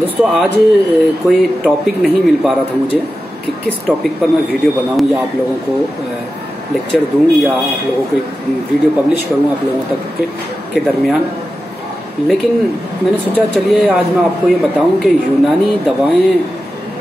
दोस्तों आज कोई टॉपिक नहीं मिल पा रहा था मुझे कि किस टॉपिक पर मैं वीडियो बनाऊँ या आप लोगों को लेक्चर दूँ या आप लोगों को वीडियो पब्लिश करूँ आप लोगों तक के, के दरमियान। लेकिन मैंने सोचा चलिए आज मैं आपको ये बताऊँ कि यूनानी दवाएँ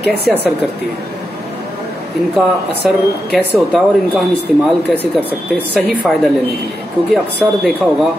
कैसे असर करती हैं। इनका असर कैसे होता है और इनका हम इस्तेमाल कैसे कर सकते हैं सही फ़ायदा लेने के लिए? क्योंकि अक्सर देखा होगा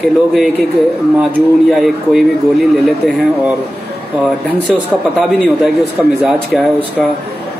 कि लोग एक एक माजून या एक कोई भी गोली ले लेते हैं और ढंग से उसका पता भी नहीं होता है कि उसका मिजाज क्या है उसका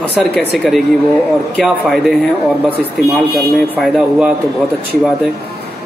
असर कैसे करेगी वो और क्या फ़ायदे हैं और बस इस्तेमाल कर लें फ़ायदा हुआ तो बहुत अच्छी बात है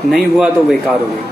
नहीं हुआ तो बेकार हो गई।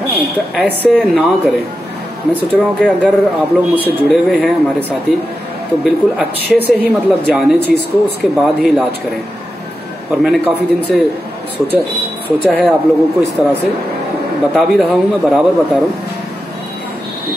हाँ, तो ऐसे ना करें। मैं सोच रहा हूँ कि अगर आप लोग मुझसे जुड़े हुए हैं हमारे साथी तो बिल्कुल अच्छे से ही मतलब जाने चीज़ को उसके बाद ही इलाज करें। और मैंने काफ़ी दिन से सोचा सोचा है आप लोगों को इस तरह से। बता भी रहा हूँ मैं बराबर बता रहा हूँ।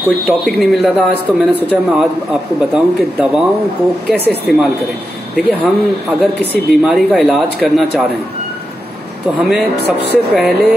कोई टॉपिक नहीं मिल रहा था आज तो मैंने सोचा मैं आज आपको बताऊँ कि दवाओं को कैसे इस्तेमाल करें। देखिए, हम अगर किसी बीमारी का इलाज करना चाह रहे हैं तो हमें सबसे पहले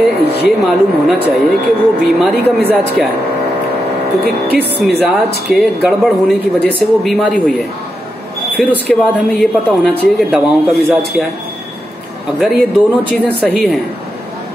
ये मालूम होना चाहिए कि वो बीमारी का मिजाज क्या है। क्योंकि किस मिजाज के गड़बड़ होने की वजह से वो बीमारी हुई है। फिर उसके बाद हमें ये पता होना चाहिए कि दवाओं का मिजाज क्या है। अगर ये दोनों चीज़ें सही हैं,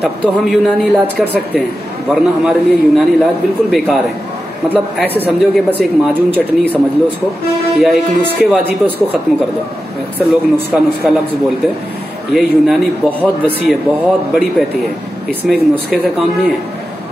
तब तो हम यूनानी इलाज कर सकते हैं, वरना हमारे लिए यूनानी इलाज बिल्कुल बेकार है। मतलब ऐसे समझो कि बस एक माजून चटनी समझ लो उसको, या एक नुस्खेबाजी पर उसको खत्म कर दो। अक्सर लोग नुस्खा नुस्खा लफ्ज बोलते हैं। ये यूनानी बहुत वसी है, बहुत बड़ी पैती है। इसमें एक नुस्खे से काम नहीं है।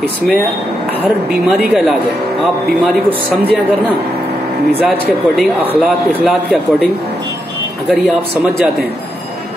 इसमें हर बीमारी का इलाज है। आप बीमारी को समझें अगर ना, मिजाज के अकॉर्डिंग अखलाक, इखलाक के अकॉर्डिंग अगर ये आप समझ जाते हैं,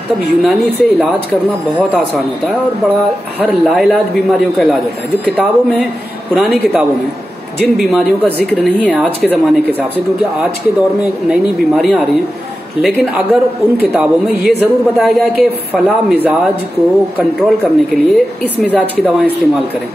तब यूनानी से इलाज करना बहुत आसान होता है और बड़ा, हर लाइलाज बीमारियों का इलाज होता है। जो किताबों में पुरानी किताबों में जिन बीमारियों का ज़िक्र नहीं है आज के जमाने के हिसाब से, क्योंकि आज के दौर में नई नई बीमारियाँ आ रही हैं, लेकिन अगर उन किताबों में ये ज़रूर बताया गया कि फला मिजाज को कंट्रोल करने के लिए इस मिजाज की दवाएँ इस्तेमाल करें,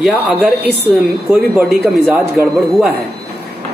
या अगर इस कोई भी बॉडी का मिजाज गड़बड़ हुआ है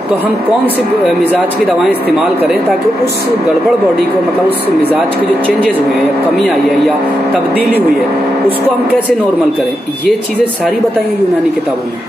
तो हम कौन सी मिजाज की दवाएँ इस्तेमाल करें ताकि उस गड़बड़ बॉडी को मतलब उस मिजाज के जो चेंजेस हुए हैं, या कमी आई है, या तब्दीली हुई है, उसको हम कैसे नॉर्मल करें? ये चीज़ें सारी बताई यूनानी किताबों में।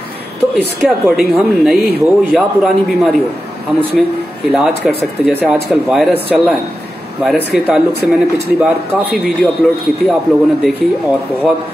तो इसके अकॉर्डिंग हम नई हो या पुरानी बीमारी हो, हम उसमें इलाज कर सकते जैसे आजकल वायरस चल रहा है। वायरस के ताल्लुक से मैंने पिछली बार काफ़ी वीडियो अपलोड की थी, आप लोगों ने देखी और बहुत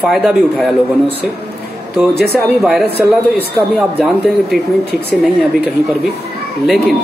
फ़ायदा भी उठाया लोगों ने उससे। तो जैसे अभी वायरस चल रहा है तो इसका भी आप जानते हैं कि ट्रीटमेंट ठीक से नहीं है अभी कहीं पर भी। लेकिन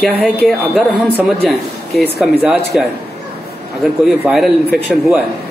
क्या है कि अगर हम समझ जाएँ कि इसका मिजाज क्या है, अगर कोई वायरल इन्फेक्शन हुआ है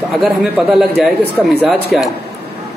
तो अगर हमें पता लग जाए कि इसका मिजाज क्या है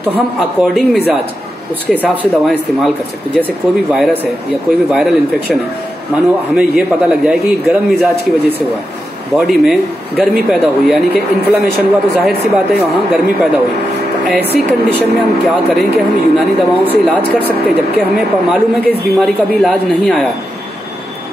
तो हम अकॉर्डिंग मिजाज उसके हिसाब से दवाएँ इस्तेमाल कर सकते हैं। जैसे कोई भी वायरस है या कोई भी वायरल इन्फेक्शन है, मानो हमें ये पता लग जाए कि गर्म मिजाज की वजह से हुआ है। बॉडी में गर्मी पैदा हुई, यानी कि इन्फ्लामेशन हुआ तो ज़ाहिर सी बात है वहाँ गर्मी पैदा हुई। तो ऐसी कंडीशन में हम क्या करें कि हम यूनानी दवाओं से इलाज कर सकते हैं, जबकि हमें मालूम है कि इस बीमारी का भी इलाज नहीं आया।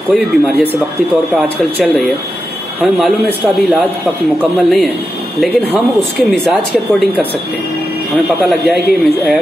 कोई भी बीमारी, जैसे वक्ती तौर पर आजकल चल रही है, हमें मालूम है इसका भी इलाज मुकम्मल नहीं है, लेकिन हम उसके मिजाज के अकॉर्डिंग कर सकते हैं। हमें पता लग जाए कि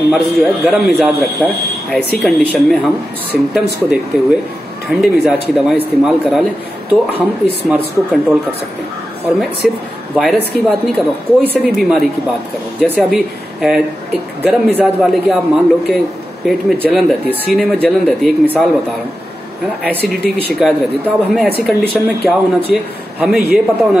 मर्ज जो है, गर्म मिजाज रखता है। ऐसी कंडीशन में हम सिम्टम्स को देखते हुए ठंडे मिजाज की दवाएँ इस्तेमाल करा लें तो हम इस मर्ज को कंट्रोल कर सकते हैं। और मैं सिर्फ़ वायरस की बात नहीं कर रहा कोई से भी बीमारी की बात कर रहा हूँ। जैसे अभी एक गर्म मिजाज वाले की आप मान लो कि पेट में जलन रहती है, सीने में जलन रहती है, एक मिसाल बता रहा हूँ। है ना एसिडिटी की शिकायत रहती है। तो अब हमें ऐसी कंडीशन में क्या होना चाहिए? हमें ये पता होना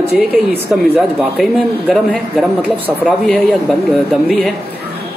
चाहिए कि इसका मिजाज वाकई में गर्म है। गर्म मतलब सफरा भी है या दम भी है।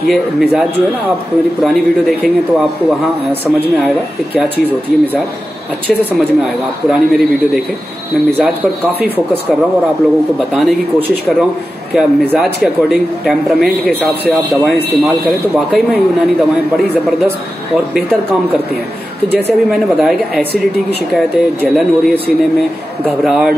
ये मिजाज जो है ना, आप मेरी पुरानी वीडियो देखेंगे तो आपको वहाँ समझ में आएगा कि क्या चीज़ होती है मिजाज। अच्छे से समझ में आएगा। आप पुरानी मेरी वीडियो देखें। मैं मिजाज पर काफ़ी फोकस कर रहा हूँ और आप लोगों को बताने की कोशिश कर रहा हूँ कि मिजाज के अकॉर्डिंग टेम्परामेंट के हिसाब से आप दवाएँ इस्तेमाल करें। तो वाकई में यूनानी दवाएँ बड़ी ज़बरदस्त और बेहतर काम करती हैं। तो जैसे अभी मैंने बताया कि एसिडिटी की शिकायत है जलन हो रही है सीने में, घबराहट,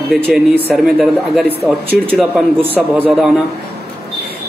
बेचैनी, सर में दर्द, अगर इस और चिड़चिड़ापन, गुस्सा बहुत ज़्यादा आना,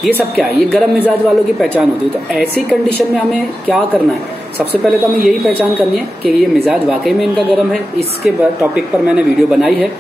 ये सब क्या है? ये गर्म मिजाज वालों की पहचान होती है। तो ऐसी कंडीशन में हमें क्या करना है? सबसे पहले तो हमें यही पहचान करनी है कि ये मिजाज वाकई में इनका गर्म है। इसके टॉपिक पर मैंने वीडियो बनाई है।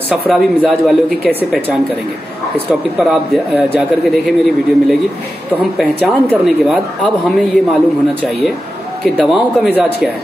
सफरावी मिजाज वालों की कैसे पहचान करेंगे? इस टॉपिक पर आप जाकर के देखें, मेरी वीडियो मिलेगी। तो हम पहचान करने के बाद अब हमें ये मालूम होना चाहिए कि दवाओं का मिजाज क्या है?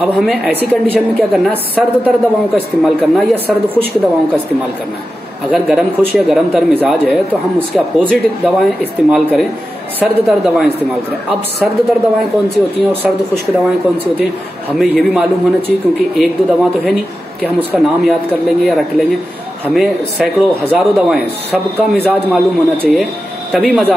अब हमें ऐसी कंडीशन में क्या करना है? सर्द तर दवाओं का इस्तेमाल करना है या सर्द खुश्क दवाओं का इस्तेमाल करना है। अगर गर्म खुश या गर्म तर मिजाज है तो हम उसके अपोजिट दवाएँ इस्तेमाल करें। सर्द तर दवाएँ इस्तेमाल करें। अब सर्द तर दवाएँ कौन सी होती हैं और सर्द खुश्क दवाएँ कौन सी होती हैं? हमें यह भी मालूम होना चाहिए, क्योंकि एक दो दवा तो है नहीं, कि हम उसका नाम याद कर लेंगे या रट लेंगे। हमें सैकड़ों, हज़ारों दवाएँ, सबका मिजाज मालूम होना चाहिए। तभी मज़ा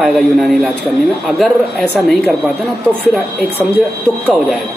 आएगा यूनानी इलाज करने में। अगर ऐसा नहीं कर पाते ना तो फिर एक समझे तुक्का हो जाएगा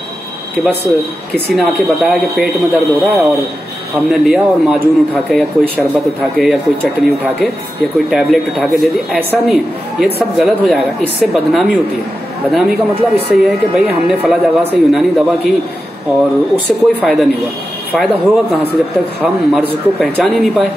कि बस किसी ने आके बताया कि पेट में दर्द हो रहा है और हमने लिया और माजून उठा के या कोई शरबत उठा के या कोई चटनी उठा के या कोई टैबलेट उठा के दे दी। ऐसा नहीं है। ये सब गलत हो जाएगा। इससे बदनामी होती है। बदनामी का मतलब इससे यह है कि भाई हमने फला जगह से यूनानी दवा की और उससे कोई फ़ायदा नहीं हुआ। फ़ायदा होगा कहाँ से? जब तक हम मर्ज को पहचान ही नहीं पाए।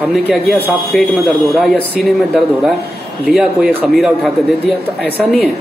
हमने क्या किया? साफ़ पेट में दर्द हो रहा है या सीने में दर्द हो रहा है। लिया, कोई खमीरा उठा कर दे दिया तो ऐसा नहीं है।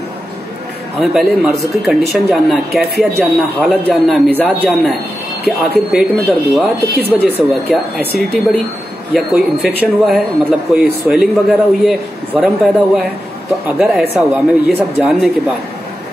हमें पहले मर्ज की कंडीशन जानना है, कैफियत जानना है, हालत जानना है, मिजाज जानना है कि आखिर पेट में दर्द हुआ तो किस वजह से हुआ? क्या एसिडिटी बढ़ी या कोई इन्फेक्शन हुआ है? मतलब कोई स्वेलिंग वगैरह हुई है, वरम पैदा हुआ है? तो अगर ऐसा हुआ, हमें ये सब जानने के बाद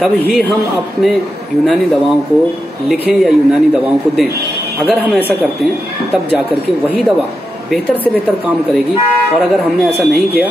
तब ही हम अपने यूनानी दवाओं को लिखें या यूनानी दवाओं को दें। अगर हम ऐसा करते हैं, तब जाकर के वही दवा बेहतर से बेहतर काम करेगी। और अगर हमने ऐसा नहीं किया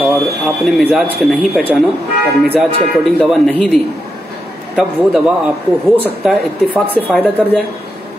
और आपने मिजाज का नहीं पहचाना और मिजाज के अकॉर्डिंग दवा नहीं दी, तब वो दवा आपको हो सकता है इत्तेफाक से फ़ायदा कर जाए,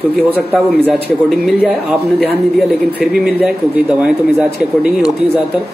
क्योंकि हो सकता है वो मिजाज के अकॉर्डिंग मिल जाए। आपने ध्यान नहीं दिया, लेकिन फिर भी मिल जाए, क्योंकि दवाएँ तो मिजाज के अकॉर्डिंग ही होती हैं ज़्यादातर।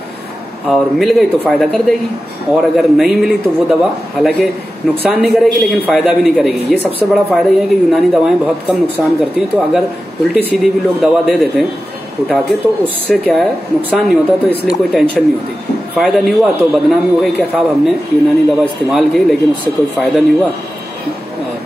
और मिल गई तो फ़ायदा कर देगी। और अगर नहीं मिली तो वो दवा हालाँकि नुकसान नहीं करेगी, लेकिन फ़ायदा भी नहीं करेगी। ये सबसे बड़ा फ़ायदा यह है कि यूनानी दवाएँ बहुत कम नुकसान करती हैं। तो अगर उल्टी सीधी भी लोग दवा दे देते हैं उठा के तो उससे क्या है, नुकसान नहीं होता तो इसलिए कोई टेंशन नहीं होती। फ़ायदा नहीं हुआ तो बदनामी हो गई, क्या साहब हमने यूनानी दवा इस्तेमाल की, लेकिन उससे कोई फ़ायदा नहीं हुआ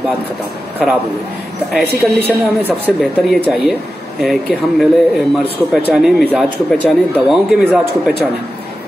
बात खराब खराब हो गई। तो ऐसी कंडीशन में हमें सबसे बेहतर ये चाहिए कि हम पहले मर्ज को पहचाने, मिजाज को पहचाने, दवाओं के मिजाज को पहचाने।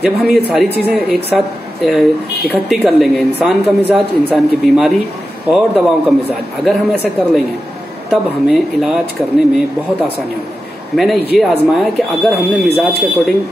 जब हम ये सारी चीज़ें एक साथ इकट्ठी कर लेंगे, इंसान का मिजाज, इंसान की बीमारी और दवाओं का मिजाज, अगर हम ऐसा कर लेंगे, तब हमें इलाज करने में बहुत आसानी होगी। मैंने ये आजमाया कि अगर हमने मिजाज के अकॉर्डिंग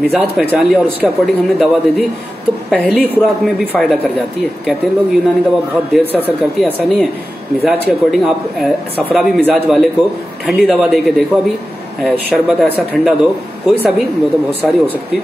मिजाज पहचान लिया और उसके अकॉर्डिंग हमने दवा दे दी तो पहली खुराक में भी फ़ायदा कर जाती है। कहते हैं लोग, यूनानी दवा बहुत देर से असर करती है। ऐसा नहीं है। मिजाज के अकॉर्डिंग आप सफरा भी मिजाज वाले को ठंडी दवा दे के देखो। अभी शरबत ऐसा ठंडा दो, कोई सा भी वो तो बहुत सारी हो सकती है।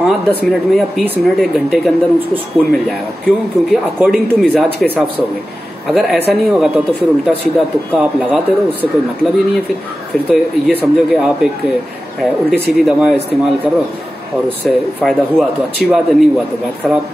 पाँच दस मिनट में या बीस मिनट, एक घंटे के अंदर उसको सुकून मिल जाएगा। क्यों? क्योंकि अकॉर्डिंग टू मिजाज के हिसाब से हो गई। अगर ऐसा नहीं होगा तो, तो फिर उल्टा सीधा तुक्का आप लगाते रहो उससे कोई मतलब ही नहीं है फिर। फिर तो ये समझो कि आप एक उल्टी सीधी दवा इस्तेमाल कर रहे हो और उससे फ़ायदा हुआ तो अच्छी बात नहीं हुआ तो बात खराब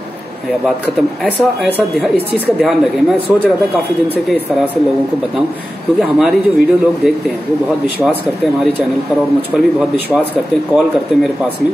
या बात खत्म। ऐसा ऐसा इस चीज़ का ध्यान रखें। मैं सोच रहा था काफ़ी दिन से कि इस तरह से लोगों को बताऊँ क्योंकि हमारी जो वीडियो लोग देखते हैं वो बहुत विश्वास करते हैं हमारे चैनल पर और मुझ पर भी बहुत विश्वास करते हैं कॉल करते हैं मेरे पास में।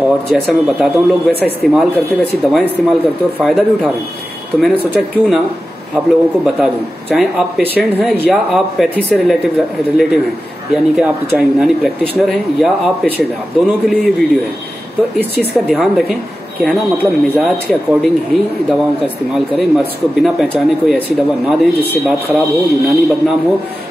और जैसा मैं बताता हूँ लोग वैसा इस्तेमाल करते हैं वैसी दवाएँ इस्तेमाल करते हैं और फ़ायदा भी उठा रहे हैं। तो मैंने सोचा क्यों ना आप लोगों को बता दूँ। चाहे आप पेशेंट हैं या आप पैथी से रिलेटिव रिलेटिव हैं, यानी कि आप चाहे यूनानी प्रैक्टिशनर हैं या आप पेशेंट हैं, आप दोनों के लिए ये वीडियो है। तो इस चीज़ का ध्यान रखें कि है ना मतलब मिजाज के अकॉर्डिंग ही दवाओं का इस्तेमाल करें। मर्ज को बिना पहचाने कोई ऐसी दवा ना दें जिससे बात खराब हो, यूनानी बदनाम हो,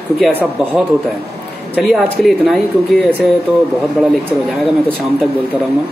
क्योंकि ऐसा बहुत होता है। चलिए आज के लिए इतना ही, क्योंकि ऐसे तो बहुत बड़ा लेक्चर हो जाएगा, मैं तो शाम तक बोलता रहूँगा।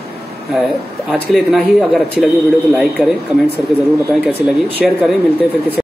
आज के लिए इतना ही। अगर अच्छी लगी वीडियो तो लाइक करें कमेंट्स करके ज़रूर बताएँ कैसी लगी। शेयर करें, मिलते हैं फिर किसी